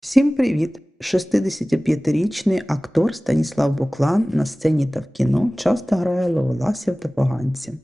Всім привіт! 65-річний актор Станіслав Буклан на сцені та в кіно часто грає ловеласів та поганців.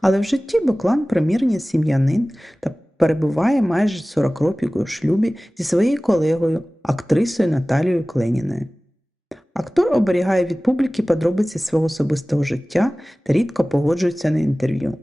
Але в житті Буклан примірний сім'янин та перебуває майже 40 років у шлюбі зі своєю колегою, актрисою Наталією Кленіною. Актор оберігає від публіки подробиці свого особистого життя та рідко погоджується на інтерв'ю.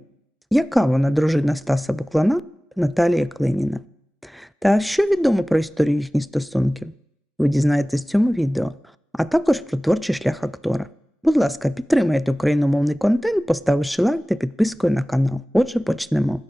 Яка вона дружина Стаса Буклана Наталія Кленіна? Та що відомо про історію їхніх стосунків? Ви дізнаєтесь в цьому відео, а також про творчий шлях актора. Будь ласка, підтримайте україномовний контент, поставивши лайк та підпискою на канал. Отже, почнемо.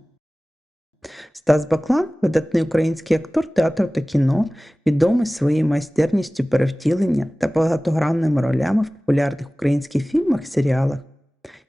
Стас Баклан видатний український актор театру та кіно, відомий своєю майстерністю перевтілення та багатогранними ролями в популярних українських фільмах і серіалах.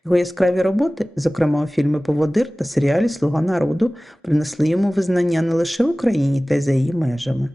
Його яскраві роботи, зокрема у фільмі Поводир та серіалі Слуга народу, принесли йому визнання не лише в Україні та й за її межами.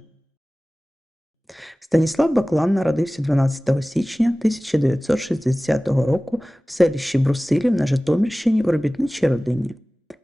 Станіслав Баклан народився 12 січня 1960 року в селищі Брусилів на Житомирщині у робітничій родині.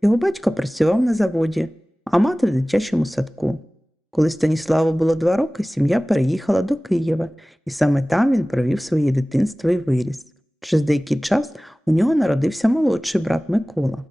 Його батько працював на заводі, а мати в дитячому садку. Коли Станіславу було два роки, сім'я переїхала до Києва, і саме там він провів своє дитинство і виріс. Через деякий час у нього народився молодший брат Микола.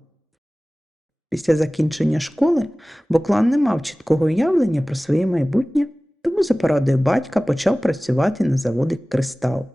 Після закінчення школи Боклан не мав чіткого уявлення про своє майбутнє, тому за порадою батька почав працювати на заводі Кристал.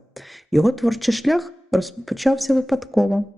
Його творчий шлях розпочався випадково.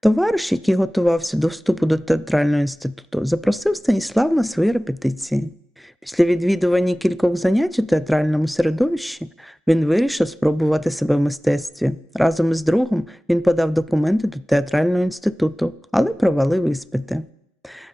Товариш, який готувався до вступу до театрального інституту, запросив Станіслав на свої репетиції. Після відвідування кількох занять у театральному середовищі він вирішив спробувати себе в мистецтві. Разом із другом він подав документи до театрального інституту, але провалив іспити.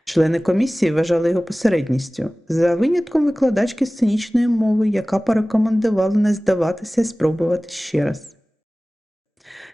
Члени комісії вважали його посередністю, за винятком викладачки сценічної мови, яка порекомендувала не здаватися і спробувати ще раз.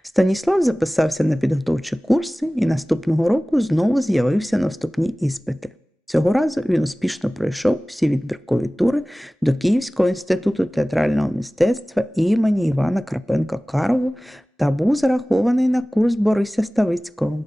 Станіслав записався на підготовчі курси і наступного року знову з'явився на вступні іспити. Цього разу він успішно пройшов всі відбіркові тури до Київського інституту театрального мистецтва імені Івана Крапенка Карову та був зарахований на курс Бориса Ставицького.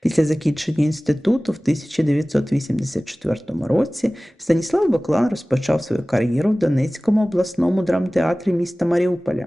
Після закінчення інституту в 1984 році Станіслав Баклан розпочав свою кар'єру в Донецькому обласному драмтеатрі міста Маріуполя.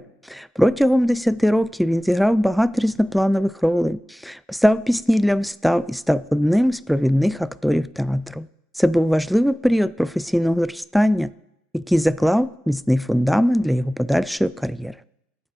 Протягом 10 років він зіграв багато різнопланових ролей, писав пісні для вистав і став одним з провідних акторів театру. Це був важливий період професійного зростання, який заклав міцний фундамент для його подальшої кар'єри.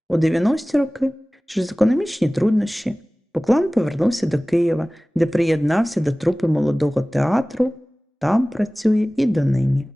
У 90-ті роки через економічні труднощі Поклан повернувся до Києва, де приєднався до трупи молодого театру, там працює і донині.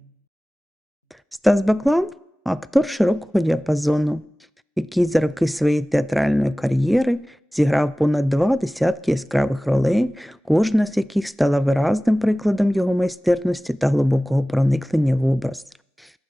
Стас Баклан актор широкого діапазону, який за роки своєї театральної кар'єри зіграв понад два десятки яскравих ролей, кожна з яких стала виразним прикладом його майстерності та глибокого проникнення в образ.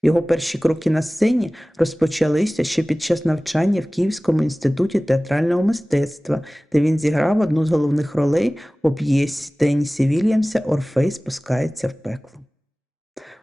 Його перші кроки на сцені розпочалися ще під час навчання в Київському інституті театрального мистецтва, де він зіграв одну з головних ролей у п'єсі Тенісі Вільямса Орфей спускається в пекло.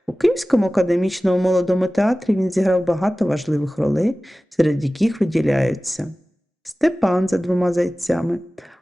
У Київському академічному молодому театрі він зіграв багато важливих ролей, серед яких виділяються Степан за двома зайцями,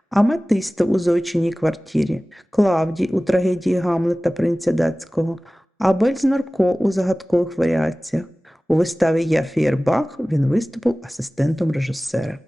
Аметиста у зойчиній квартирі, Клавдій у трагедії Гамлета Принця Датського, Абель Знарко у загадкових варіаціях. У виставі Я Фієрбах він виступив асистентом режисера.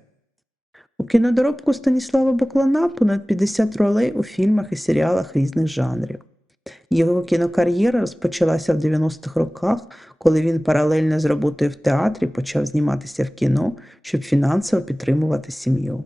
У кінодоробку Станіслава Баклана понад 50 ролей у фільмах і серіалах різних жанрів. Його кінокар'єра розпочалася в 90-х роках, коли він паралельно з роботою в театрі почав зніматися в кіно, щоб фінансово підтримувати сім'ю.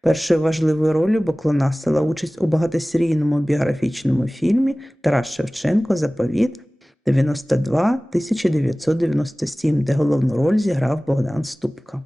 Першою важливою ролью Баклана стала участь у багатосерійному біографічному фільмі Тарас Шевченко Заповіт 92-1997, де головну роль зіграв Богдан Ступка.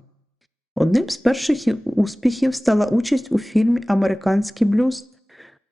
Одним з перших успіхів стала участь у фільмі Американський блюз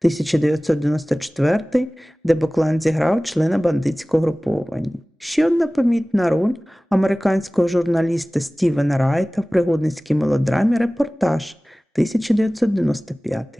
1994, де Боклан зіграв члена бандитського груповання. Ще одна помітна роль американського журналіста Стівена Райта в пригодницькій мелодрамі Репортаж 1995.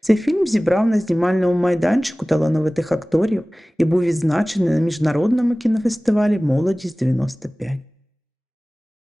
Цей фільм зібрав на знімальному майданчику талановитих акторів і був відзначений на міжнародному кінофестивалі Молодість 95.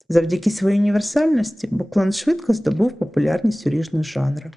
Завдяки своїй універсальності Буклан швидко здобув популярність у різних жанрах.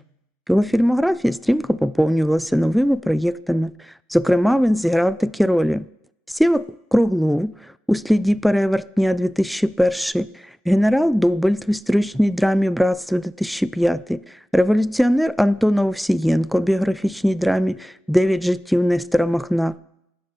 Його фільмографія стрімко поповнювалася новими проєктами. Зокрема, він зіграв такі ролі: Сєва Круглов у сліді перевертня 2001, генерал Дубельт в історичній драмі Братство 2005, революціонер Антон Овсієнко у біографічній драмі Дев'ять життів Нестора Махна,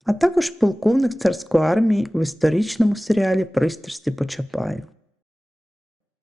а також полковник царської армії в історичному серіалі Пристрасті по Чапаю.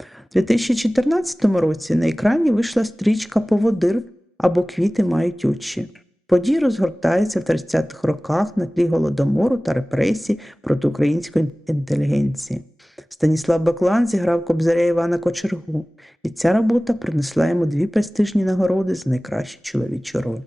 У 2014 році на екрані вийшла стрічка Поводир або Квіти мають очі. Події розгортаються в 30-х роках на тлі голодомору та репресій проти української інтелігенції. Станіслав Баклан зіграв кобзаря Івана Кочергу, і ця робота принесла йому дві престижні нагороди за найкращу чоловічу роль.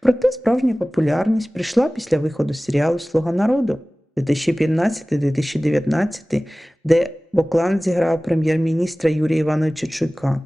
Проте справжня популярність прийшла після виходу серіалу Слуга народу 2015-2019, де Боклан зіграв прем'єр-міністра Юрія Івановича Чуйка.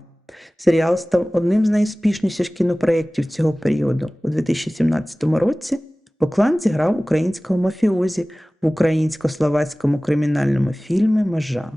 Серіал став одним з найуспішніших кінопроєктів цього періоду. У 2017 році Боклан зіграв українського мафіозі в українсько-словацькому кримінальному фільмі Межа.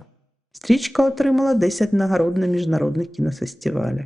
Стрічка отримала 10 нагород на міжнародних кінофестивалях.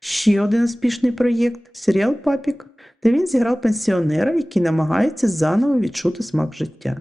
Ще один успішний проєкт серіал Папік, де він зіграв пенсіонера, який намагається заново відчути смак життя.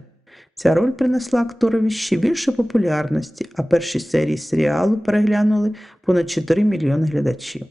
Ця роль принесла акторові ще більше популярності, а перші серії серіалу переглянули понад 4 мільйони глядачів.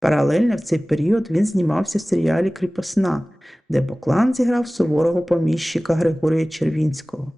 Паралельно в цей період він знімався в серіалі Кріпосна, де Боклан зіграв суворого поміщика Григорія Червінського.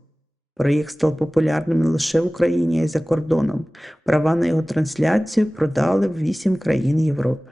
Проєкт став популярним не лише в Україні, а й за кордоном. Права на його трансляцію продали в 8 країн Європи.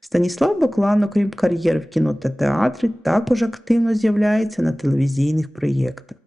Станіслав Боклан, окрім кар'єри в кіно та театрі, також активно з'являється на телевізійних проєктах.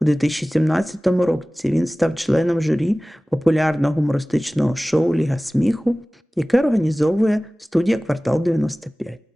У 2017 році він став членом журі популярного гумористичного шоу Ліга сміху, яке організовує студія Квартал 95.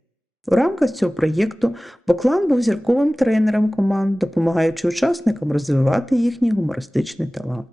У рамках цього проєкту Боклан був зірковим тренером команд, допомагаючи учасникам розвивати їхній гумористичний талант.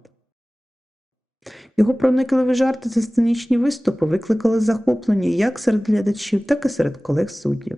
Його проникливі жарти та сценічні виступи викликали захоплення як серед глядачів, так і серед колег суддів.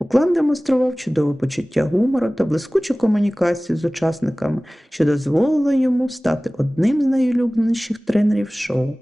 Боклан демонстрував чудове почуття гумору та блискучу комунікацію з учасниками, що дозволило йому стати одним з найулюбленіших тренерів шоу.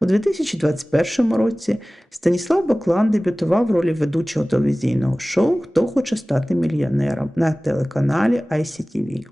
У 2021 році Станіслав Баклан дебютував в ролі ведучого телевізійного шоу Хто хоче стати мільйонером на телеканалі ICTV.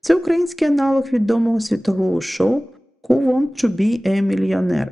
Це український аналог відомого світового шоу Who Want to be a Millionaire.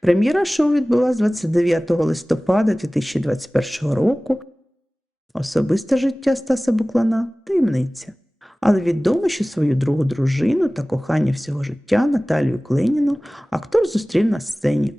Прем'єра шоу відбулася 29 листопада 2021 року. Особисте життя Стаса Буклана таємниця. Але відомо, що свою другу дружину та кохання всього життя Наталію Кленіну актор зустрів на сцені.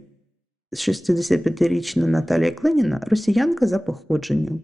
65-річна Наталія Кленіна росіянка за походженням.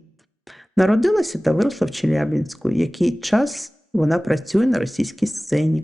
Народилася та виросла в Челябінську, який час вона працює на російській сцені,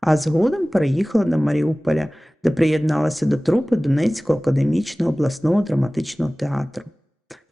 а згодом переїхала до Маріуполя, де приєдналася до трупи Донецького академічного обласного драматичного театру.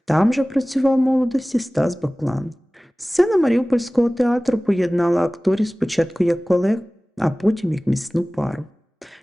Там же працював в молодості Стас Баклан. Сцена Маріупольського театру поєднала акторів спочатку як колег, а потім як міцну пару.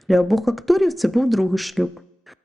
Для обох акторів це був другий шлюб.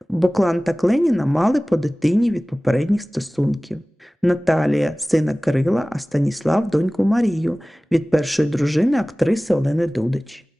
Боклан та Кленіна мали по дитині від попередніх стосунків. Наталія, сина Кирила, а Станіслав доньку Марію від першої дружини актриси Олени Дудич.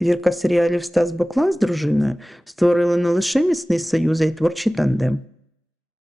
Зірка серіалів Стас Боклан з дружиною створили не лише міцний союз, а й творчий тандем.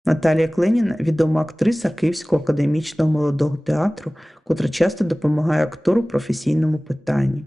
Наталія Кленіна відома актриса Київського академічного молодого театру, котра часто допомагає актору в професійному питанні.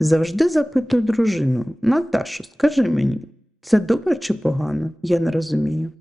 Завжди запитую дружину Наташо, скажи мені, це добре чи погано? Я не розумію.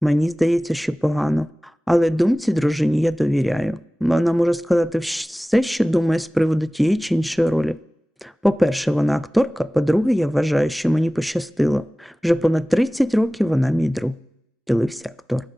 Мені здається, що погано, але думці дружині я довіряю. Вона може сказати все, що думає з приводу тієї чи іншої ролі. По-перше, вона акторка, по-друге, я вважаю, що мені пощастило. Вже понад 30 років вона мій друг, ділився актор.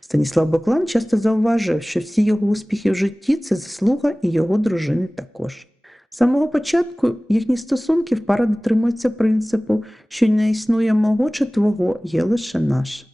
Станіслав Боклан часто зауважує, що всі його успіхи в житті це заслуга і його дружини також. З самого початку їхні стосунків пара дотримується принципу, що не існує мого чи твого, є лише наше.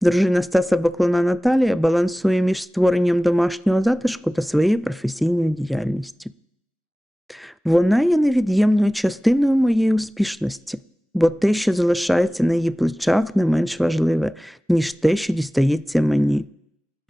Дружина Стаса Баклана Наталія балансує між створенням домашнього затишку та своєю професійною діяльністю. Вона є невід'ємною частиною моєї успішності, бо те, що залишається на її плечах, не менш важливе, ніж те, що дістається мені.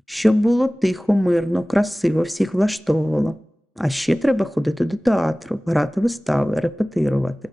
Щоб було тихо, мирно, красиво, всіх влаштовувало. А ще треба ходити до театру, грати вистави, репетирувати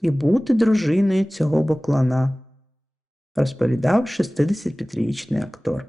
і бути дружиною цього боклана, розповідав 65-річний актор.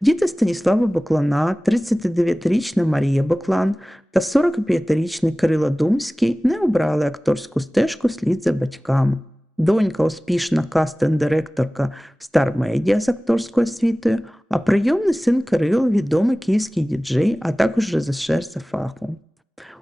Діти Станіслава Боклана, 39-річна Марія Боклан та 45-річний Кирило Думський не обрали акторську стежку слід за батьками. Донька успішна кастинг-директорка Star Media з акторською освітою, а прийомний син Кирил відомий київський діджей, а також режисер за фахом.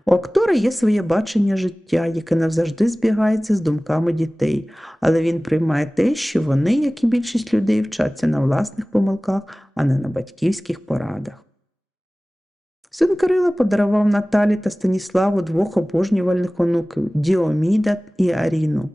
У актора є своє бачення життя, яке навзавжди збігається з думками дітей, але він приймає те, що вони, як і більшість людей, вчаться на власних помилках, а не на батьківських порадах. Син Кирила подарував Наталі та Станіславу двох обожнювальних онуків Діоміда і Аріну.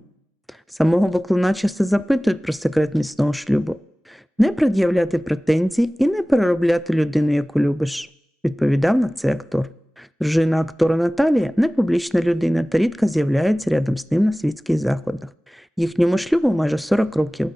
Самого Боклуна часто запитують про секрет міцного шлюбу. Не пред'являти претензій і не переробляти людину, яку любиш, відповідав на це актор. Дружина актора Наталія не публічна людина та рідко з'являється рядом з ним на світських заходах. Їхньому шлюбу майже 40 років.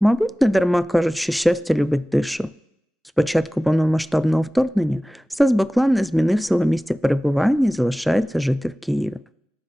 Мабуть, не дарма кажуть, що щастя любить тишу. З початку повномасштабного вторгнення Стас Боклан не змінив свого місця перебування і залишається жити в Києві.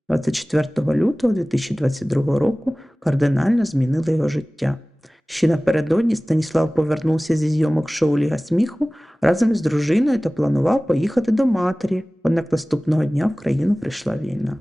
24 лютого 2022 року кардинально змінило його життя. Ще напередодні Станіслав повернувся зі зйомок шоу Ліга сміху разом з дружиною та планував поїхати до матері, однак наступного дня в країну прийшла війна.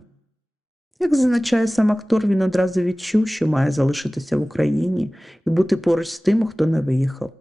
Як зазначає сам актор, він одразу відчув, що має залишитися в Україні і бути поруч з тим, хто не виїхав.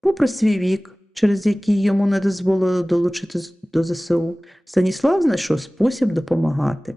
Попри свій вік, через який йому не дозволили долучитись до ЗСУ, Станіслав знайшов спосіб допомагати.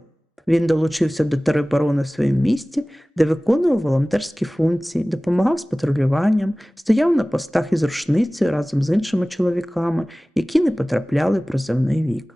Він долучився до тероборони в своєму місті, де виконував волонтерські функції, допомагав з патрулюванням, стояв на постах із рушницею разом з іншими чоловіками, які не потрапляли в призовний вік.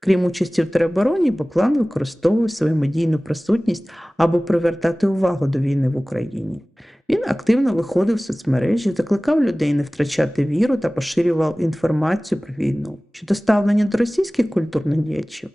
Крім участі в теробороні, Боклан використовував свою медійну присутність аби привертати увагу до війни в Україні. Він активно виходив в соцмережі, закликав людей не втрачати віру та поширював інформацію про війну щодо ставлення до російських культурних діячів.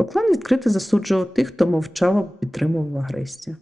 Боклан відкрито засуджував тих, хто мовчав або підтримував агресію.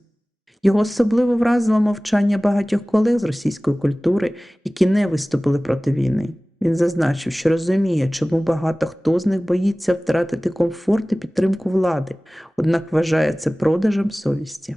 Його особливо вразило мовчання багатьох колег з російської культури, які не виступили проти війни. Він зазначив, що розуміє, чому багато хто з них боїться втратити комфорт і підтримку влади, однак вважає це продажем совісті.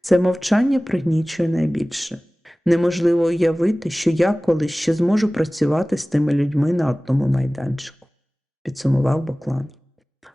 Це мовчання пригнічує найбільше. Неможливо уявити, що я колись ще зможу працювати з тими людьми на одному майданчику, підсумував Боклан.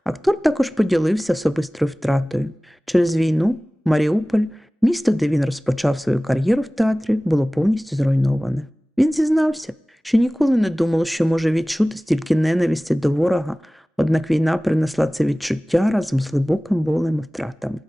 Актор також поділився особистою втратою. Через війну Маріуполь, місто, де він розпочав свою кар'єру в театрі, було повністю зруйноване. Він зізнався, що ніколи не думав, що може відчути стільки ненависті до ворога, однак війна принесла це відчуття разом з глибоким болем і втратами.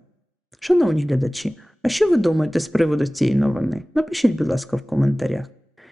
Шановні глядачі, а що ви думаєте з приводу цієї новини? Напишіть, будь ласка, в коментарях.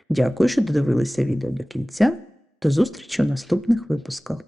Дякую, що додивилися відео до кінця. До зустрічі у наступних випусках.